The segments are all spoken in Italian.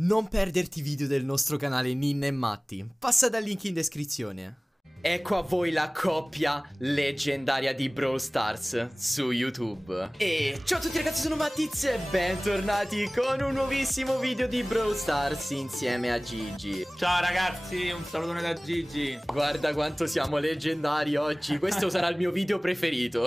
Non perderti video del nostro canale Ninna e Matti. Passa dal link in descrizione. Ecco a voi la coppia leggendaria di Brawl Stars su YouTube. E ciao a tutti ragazzi, sono Mattiz e bentornati con un nuovissimo video di Brawl Stars insieme a Gigi. Ciao ragazzi, un salutone da Gigi. Guarda quanto siamo leggendari oggi, questo sarà il mio video preferito.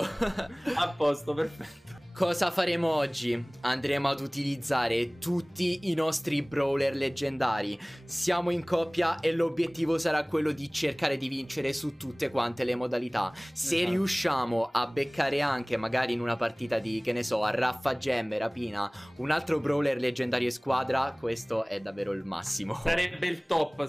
a posto, perfetto. Cosa faremo oggi? Andremo ad utilizzare tutti i nostri brawler leggendari. Siamo in coppia e l'obiettivo sarà quello di cercare di vincere su tutte quante le modalità. Se esatto. riusciamo a beccare anche, magari in una partita di, che ne so, a Raffa Gemme, Rapina, un altro brawler leggendario squadra, questo è davvero il massimo. Sarebbe il top,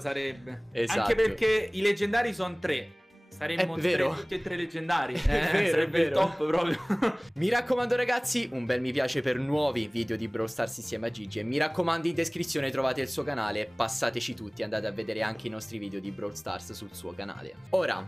sarebbe. Esatto. Anche perché i leggendari sono tre. Saremmo vero. tutti e tre leggendari. Eh, è vero, sarebbe il top proprio. mi raccomando, ragazzi, un bel mi piace per nuovi video di Brawl Stars insieme a Gigi. E mi raccomando, in descrizione trovate il suo canale. Passateci tutti, andate a vedere anche i nostri video di Brawl Stars sul suo canale. Ora,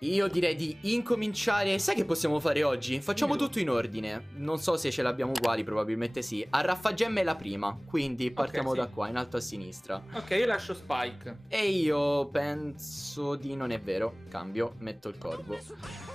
io direi di incominciare. Sai che possiamo fare oggi? Facciamo Io. tutto in ordine. Non so se ce l'abbiamo uguali, probabilmente sì. A Raffagemme è la prima Quindi partiamo okay, sì. da qua, in alto a sinistra. Ok, io lascio Spike. E io penso di non è vero. Cambio, metto il corvo.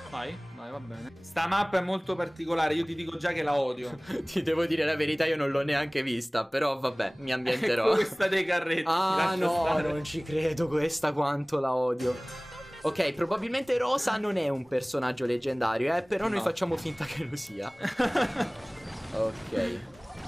Vai, vai, va bene. Sta mappa è molto particolare, io ti dico già che la odio. Ti devo dire la verità, io non l'ho neanche vista Però vabbè, mi ambienterò. Ecco questa dei carretti. Ah no, stare. non ci credo questa quanto la odio Ok, probabilmente Rosa non è un personaggio leggendario, eh, però no. noi facciamo finta che lo sia. ok.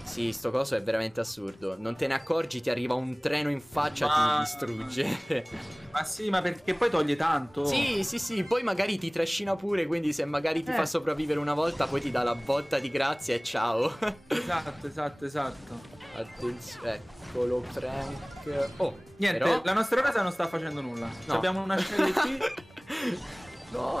Sì, sto coso è veramente assurdo. Non te ne accorgi, ti arriva un treno in faccia e ti distrugge. ma sì, ma perché poi toglie tanto. Sì, sì, sì. Poi magari ti trascina pure. Quindi se magari ti eh. fa sopravvivere una volta, poi ti dà la botta di grazia e ciao. esatto, esatto, esatto. Attenzione, eccolo Frank. Oh, niente, però... la nostra casa non sta facendo nulla. No. Abbiamo una Shelly qui. No,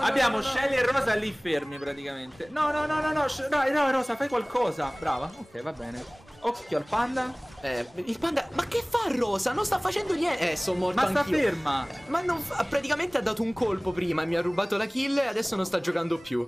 Abbiamo no, Shelly e Rosa lì fermi praticamente. No, no, no, no, no, dai, no, Rosa, fai qualcosa. Brava. Ok, va bene. Occhio al panda. Eh, il panda. Ma che fa Rosa? Non sta facendo niente. Eh, sono morto. Ma sta ferma. Ma non fa... praticamente ha dato un colpo prima mi ha rubato la kill e adesso non sta giocando più.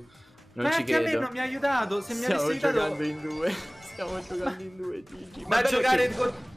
Non Ma ci anche credo. a me non mi ha aiutato. Se mi Stiamo avessi aiutato. giocando in due. Stiamo giocando in due, Gigi. Da giocare che...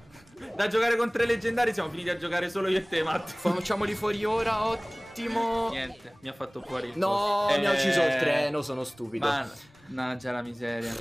Da giocare con tre leggendari siamo finiti a giocare solo io e te, Matt. Facciamoli fuori ora, ottimo. Niente, mi ha fatto fuori il No, eh... mi ha ucciso il treno, sono stupido. Mannaggia la miseria.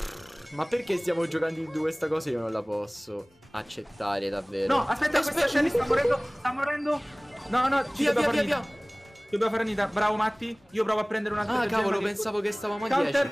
Ma perché stiamo giocando in due questa cosa? Io non la posso accettare davvero. No, aspetta, aspetta questa Shelly sta morendo, sta morendo. No, no, via, via, via, via. Dobbiamo fare Anita. Bravo, Matti. Io provo a prendere un'altra Ah, cavolo, pensavo che stavamo a 10.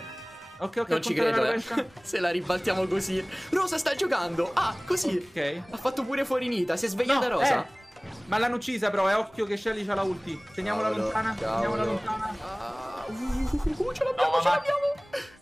Ok, ok, non ci credo. Eh. Se la ribaltiamo così. Rosa sta giocando. Ah, così. Ok. Ha fatto pure fuori Nita. Si è svegliata no, Rosa. Eh. Ma l'hanno uccisa però, è occhio che Shelly c'ha la ulti. Teniamola cavolo, lontana. Cavolo. Teniamola lontana. Ah, uh, uh, uh, ce l'abbiamo, no, ce l'abbiamo.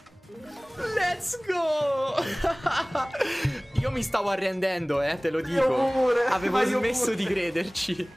Let's go! io mi stavo arrendendo, eh, te lo dico. Avevo smesso di crederci.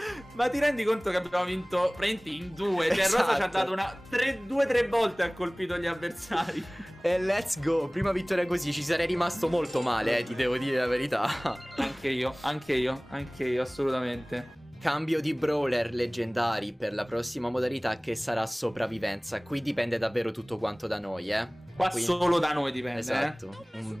Ma ti rendi conto che abbiamo vinto Prenti in due? Cioè esatto. Rosa ci ha dato una tre, due tre volte ha colpito gli avversari. E let's go, prima vittoria così, ci sarei rimasto molto male, eh, ti devo dire la verità. Anche io, anche io, anche io, assolutamente. Cambio di brawler leggendari per la prossima modalità che sarà sopravvivenza. Qui dipende davvero tutto quanto da noi, eh. Qua Quindi, solo da noi dipende. Esatto. Eh? Un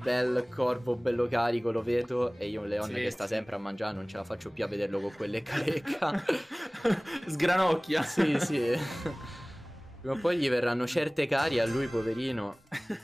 bel corvo bello carico, lo vedo. E io un leone sì. che sta sempre a mangiare, non ce la faccio più a vederlo con quelle carecca. Sgranocchia. Sì, sì. Prima o poi gli verranno certe cari a lui, poverino.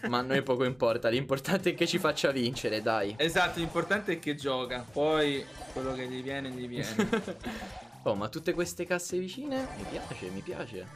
Ma a noi poco importa. L'importante è che ci faccia vincere, dai. Esatto, l'importante è che gioca. Poi quello che gli viene, gli viene. oh, ma tutte queste casse vicine? Mi piace, mi piace.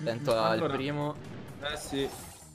Attento allora, al primo. Eh sì.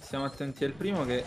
Stiamo attenti al primo che...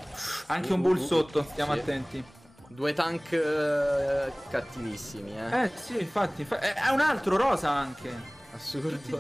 Anche uh, un bull uh, sotto, stiamo sì. attenti. Due tank uh, cattivissimi, eh. Eh sì, infatti, infa è un altro rosa anche. Assurdo.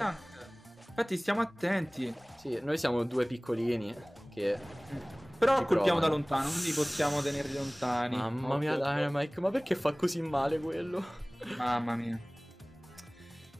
Infatti stiamo attenti. Sì, noi siamo due piccolini che... Però colpiamo da lontano, quindi possiamo tenerli lontani. Mamma mia, Dynamite, ma perché fa così male quello? Mamma mia.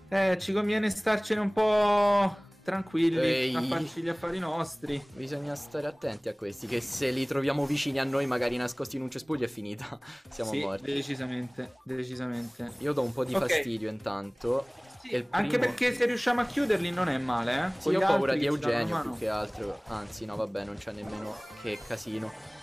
Eh, ci conviene starcene un po' tranquilli Ehi. a farci gli affari nostri. Bisogna stare attenti a questi, che se li troviamo vicini a noi, magari nascosti in un cespuglio, è finita. Siamo sì, morti. Decisamente, decisamente. Io do un po' di okay. fastidio intanto. Sì, primo... Anche perché se riusciamo a chiuderli non è male, eh. Sì, io ho paura di Eugenio più che altro. Anzi, no, vabbè, non c'è nemmeno che casino.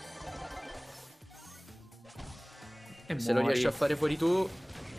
E Se muori. lo riesci a fare fuori tu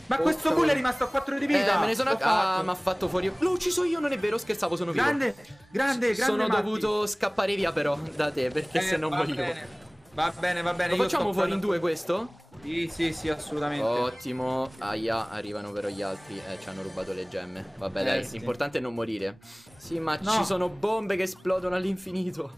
ma oh, questo bull è rimasto a 4 di vita. Eh, me ne sono Ah, mi ha fatto fuori. L'ho ucciso io, non è vero, scherzavo, sono vivo. Grande, grande, grande. Sono Matti. dovuto scappare via però da te perché eh, se non morivo. Bene. Va bene, va bene. Lo facciamo fuori in due questo? Sì, sì, sì, assolutamente. Ottimo. Aia, arrivano però gli altri. Eh, ci hanno rubato le gemme. Vabbè, eh, dai, sì. l'importante è non morire. Sì, ma no. ci sono bombe che esplodono all'infinito.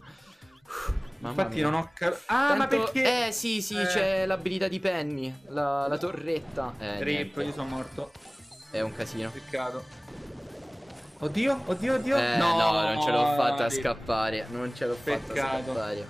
Mamma Infatti mia. non ho capito. Ah, Tanto... ma perché? Eh, sì, sì, eh. c'è l'abilità di Penny. La, la torretta. Eh, Rip, io sono morto. È un casino. Peccato. Oddio, oddio, oddio. Eh, no, no, non ce l'ho fatta a scappare. Non ce l'ho fatta a scappare.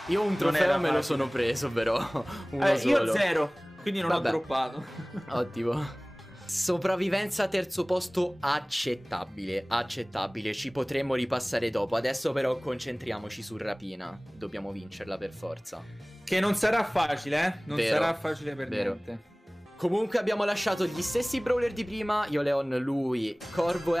Io un trofeo me lo sono preso, però. Uno eh, io zero. Quindi non Vabbè. ho droppato. Ottimo. Sopravvivenza terzo posto accettabile, accettabile, ci potremmo ripassare dopo, adesso però concentriamoci su rapina, dobbiamo vincerla per forza. Che non sarà facile, eh? Non vero, sarà facile per vero. niente. Comunque abbiamo lasciato gli stessi brawler di prima, io Leon, lui, Corvo e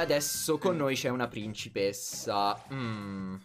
adesso con noi c'è una principessa. Mmm...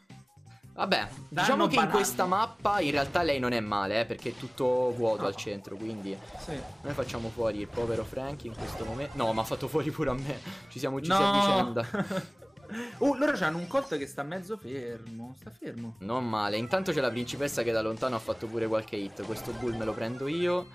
Vabbè, diciamo che banali. in questa mappa in realtà lei non è male, eh, perché è tutto vuoto no. al centro, quindi sì. noi facciamo fuori il povero Frank in questo momento. No, ma ha fatto fuori pure a me. Ci siamo uccisi no. a vicenda. uh, loro hanno un colt che sta mezzo fermo. Sta fermo. Non male. Intanto c'è la principessa che da lontano ha fatto pure qualche hit. Questo bull me lo prendo io.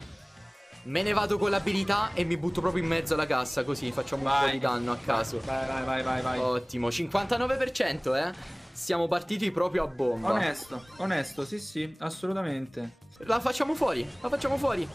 Me ne vado con l'abilità e mi butto proprio in mezzo alla cassa, così facciamo vai. un po' di danno a caso. Vai, vai, vai, vai, vai. Ottimo, 59%, eh. Siamo partiti proprio a bomba. Onesto, onesto, sì, sì, assolutamente. La facciamo fuori, la facciamo fuori.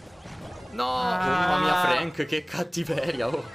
No, ah. mamma mia, Frank, che cattiveria. Oh.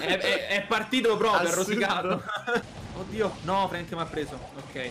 È, è, è, partito proprio, è rosicato. Oddio, no, Frank mi ha preso. Ok.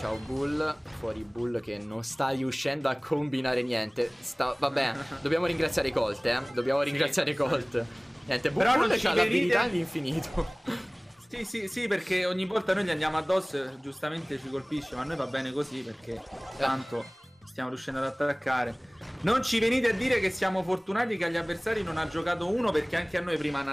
Ciao Bull, fuori Bull che non sta riuscendo a combinare niente. Sta, vabbè, dobbiamo ringraziare Colt, eh. Dobbiamo ringraziare sì. Colt. Niente, Bull, Però Bull ha l'abilità all'infinito. Sì, sì, sì, perché ogni volta noi gli andiamo addosso giustamente ci colpisce, ma a noi va bene così perché tanto stiamo riuscendo ad attaccare. Non ci venite a dire che siamo fortunati che agli avversari non ha giocato uno perché anche a noi prima una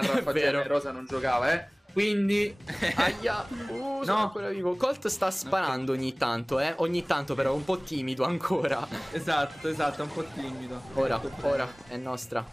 Raffaele Rosa non giocava, eh. Quindi Aia uh, no. ancora vivo Colt sta sparando okay. ogni tanto eh Ogni tanto però è un po' timido ancora Esatto esatto è un po' timido Ora ora è nostra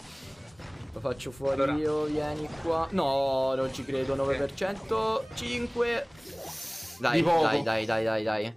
lo faccio fuori allora. io, vieni qua. No, non ci credo, 9%. 5. Dai, dai, dai, dai, dai, dai.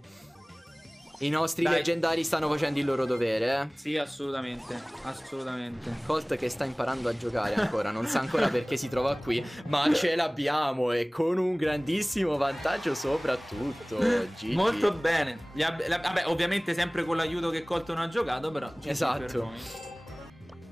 I nostri Dai. leggendari stanno facendo il loro dovere, eh? Sì, assolutamente, assolutamente. Colt che sta imparando a giocare ancora, non sa ancora perché si trova qui, ma ce l'abbiamo e con un grandissimo vantaggio soprattutto. Gigi. Molto bene. Vabbè, ovviamente sempre con l'aiuto che Colt non ha giocato, però... Esatto.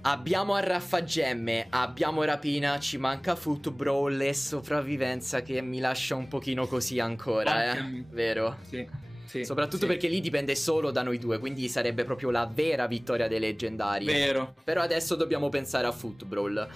Abbiamo arraffagemme, abbiamo rapina, ci manca foot brawl e sopravvivenza che mi lascia un pochino così ancora, eh? Vero? Sì. Sì, Soprattutto sì. perché lì dipende solo da noi due, quindi sarebbe proprio la vera vittoria dei leggendari. Vero. Però adesso dobbiamo pensare a foot brawl.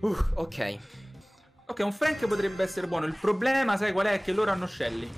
Uh, ok. Ok, un Frank potrebbe essere buono. Il problema, sai qual è? Che loro hanno Shelly.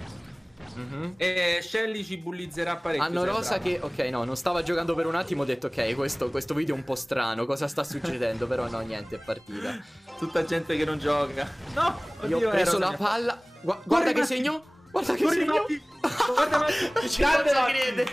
Mm-hmm. E Shelly ci bullizzerà parecchio. Hanno Rosa che, ok, no, non stava giocando per un attimo. Ho detto, ok, questo, questo video è un po' strano. Cosa sta succedendo? Però no, niente, è partita. Tutta gente che non gioca. No, oddio, Io ho preso la palla. Gu- guarda che segno. Guarda che segno. Guarda, ma ci crede.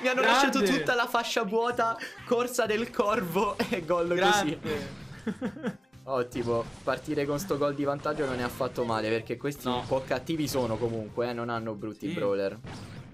Mi hanno Grande. lasciato tutta la fascia vuota. Corsa del corvo e gol così. Ottimo, partire con sto gol di vantaggio non è affatto male perché questi no. un po' cattivi sono comunque, eh, non hanno brutti sì. brawler.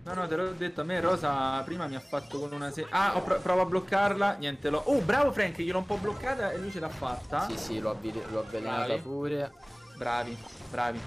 No, no, te l'ho detto, a me Rosa prima mi ha fatto con una se... Ah, pro provo a bloccarla, niente, l'ho... Oh, bravo Frank, gliel'ho un po' bloccata e lui ce l'ha fatta. Sì, sì, l'ho avvelenata bravi. pure. Bravi, bravi.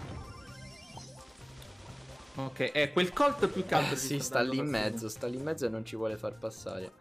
Ok, è quel colt più caldo. Eh, sì, sta lì in mezzo, sta lì in mezzo e non ci vuole far passare.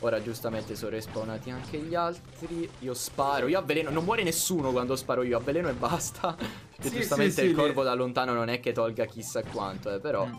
Ora giustamente sono respawnati anche gli altri. Io sparo, io avveleno Non muore nessuno quando sparo io Avveleno e basta. Perché sì, giustamente sì, il corvo le... da lontano non è che tolga chissà quanto eh, Però mm.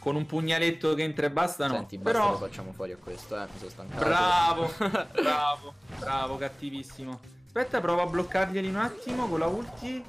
Con un pugnaletto che entra e basta no. Senti, basta Però... lo facciamo fuori a questo eh Mi sono stancato. Bravo Bravo Bravo cattivissimo. Aspetta provo a bloccarglieli un attimo Con la ulti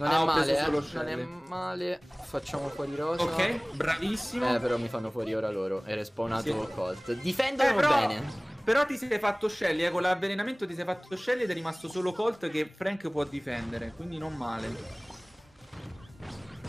non ah, è male, eh. Non è male. Facciamo fuori Rosa. Ok, bravissimo. Eh, però mi fanno fuori ora loro. È respawnato sì. Colt. Difendono eh, però, bene. Però ti sei fatto Shelly, eh. Con l'avvelenamento ti sei fatto Shelly ed è rimasto solo Colt che Frank può difendere. Quindi non male.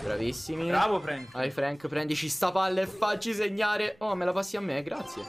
Bravissimi. Bravo Frank. Vai Frank, prendici sta palla e facci segnare. Oh, me la passi a me, grazie.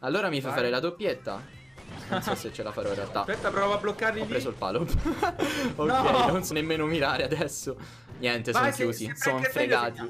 Allora mi fai fare la doppietta. Non so se ce la farò in realtà. Aspetta, provo a bloccarli Ho lì. preso il palo. ok, no. non so nemmeno mirare adesso. Niente, sono chiusi. Sono fregati.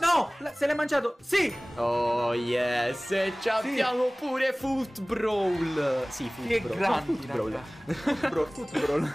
No, se l'hai mangiato. Sì. Oh yes, e ci abbiamo sì. pure Foot Brawl. Sì, Foot che Brawl. Grandi, foot Brawl. foot Brawl. Foot Brawl.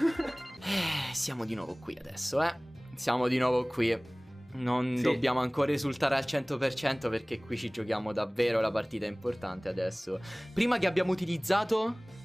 eh, siamo di nuovo qui adesso, eh. Siamo di nuovo qui. Non sì. dobbiamo ancora esultare al 100% perché qui ci giochiamo davvero la partita importante adesso. Prima che abbiamo utilizzato...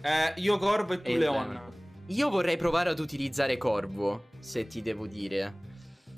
Eh, io Corvo e tu e Leon. Io vorrei provare ad utilizzare Corvo, se ti devo dire.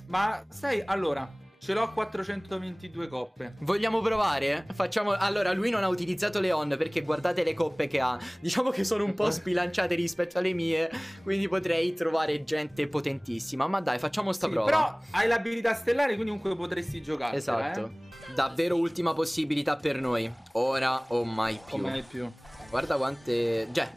Ma sai, allora, Ce l'ho a 422 coppe. Vogliamo provare? Facciamo. Allora, lui non ha utilizzato Leon perché guardate le coppe che ha. Diciamo che sono un po' sbilanciate rispetto alle mie. Quindi potrei trovare gente potentissima. Ma dai, facciamo sta sì, prova. Però hai l'abilità stellare, quindi comunque potresti giocare. Esatto. Eh? Davvero ultima possibilità per noi. Ora o mai più. O mai più. Guarda quante... Già,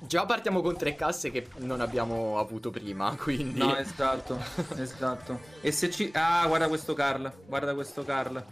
già partiamo con tre casse che non abbiamo avuto prima, quindi... No, esatto, esatto. E se ci... Ah, guarda questo Carl, guarda questo Carl.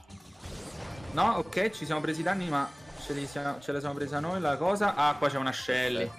No, ok, ci siamo presi danni, ma ce, siamo... ce la siamo presa noi la cosa. Ah, qua c'è una Shelly.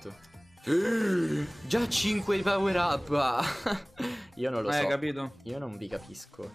Già 5 power up. Io non lo eh, so. Capito? Io non vi capisco.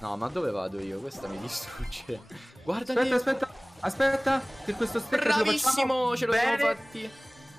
No, ma dove vado io? Questa mi distrugge. Guarda Aspetta, aspetta. Aspetta, che questo stack Bravissimo, ce lo, siamo fatti.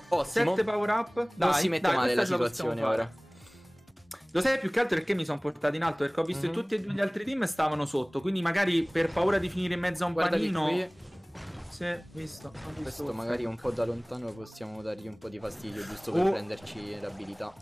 Ottimo. 7 power up. Dai, non si mette dai, male la situazione ora. Lo sai più che altro perché mi sono portato in alto? Perché ho visto mm -hmm. che tutti e due gli altri team stavano sotto. Quindi magari per paura di finire in mezzo a un Guarda panino. Qui. Sì, visto. Ho visto Questo magari un po' da lontano possiamo dargli un po' di fastidio, giusto per oh. prenderci l'abilità.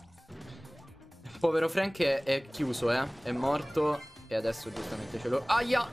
Povero Frank è, è chiuso, eh. È morto. E adesso giustamente ce l'ho. Aia!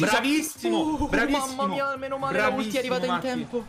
Bravissimo, uh, bravissimo. Mamma mia, meno male la ulti è arrivata Matti. in tempo.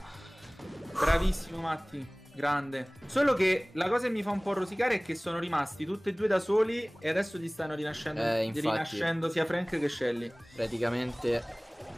Bravissimo Matti, grande. Solo che la cosa che mi fa un po' rosicare è che sono rimasti tutti e due da soli e adesso ti stanno rinascendo, eh, infatti, rinascendo sia Frank che Shelly. Praticamente,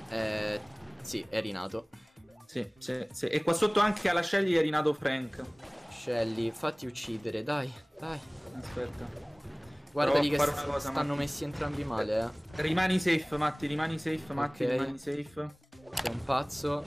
eh, sì, è rinato. Sì, sì, sì. E qua sotto anche alla Shelly è rinato Frank. Shelly, fatti uccidere, dai, dai. Aspetta. Guardali che cosa, stanno Matti. messi entrambi male, eh. Rimani safe, Matti, rimani safe, Matti, okay. rimani safe. Sei un pazzo,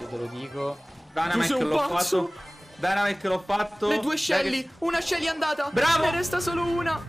io te lo dico. Dynamic l'ho fatto. Dynamic l'ho fatto. Le due Shelly, che... una Shelly è andata. Bravo! Ne resta solo una.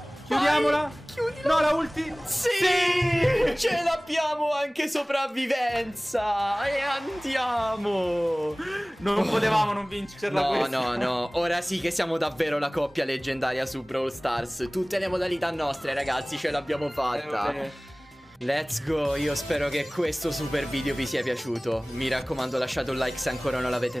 Chiudiamola. Chiudila. No, la ulti. Sì, sì! Ce l'abbiamo anche sopravvivenza. E andiamo. Non oh. potevamo non vincerla No, questa. no, no. Ora sì che siamo davvero la coppia leggendaria su Brawl Stars. Tutte le modalità nostre, ragazzi, ce l'abbiamo fatta. Eh, Let's go, io spero che questo super video vi sia piaciuto Mi raccomando lasciate un like se ancora non l'avete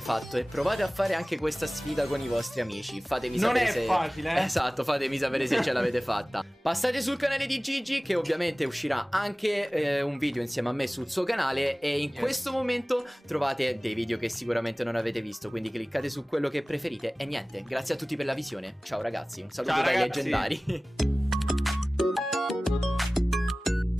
fatto E provate a fare anche questa sfida con i vostri amici Fatemi non sapere se... Non è facile eh? Esatto, fatemi sapere se ce l'avete fatta Passate sul canale di Gigi che ovviamente uscirà anche eh, un video insieme a me sul suo canale E in yes. questo momento trovate dei video che sicuramente non avete visto Quindi cliccate su quello che preferite E niente, grazie a tutti per la visione Ciao ragazzi, un saluto Ciao, dai ragazzi. leggendari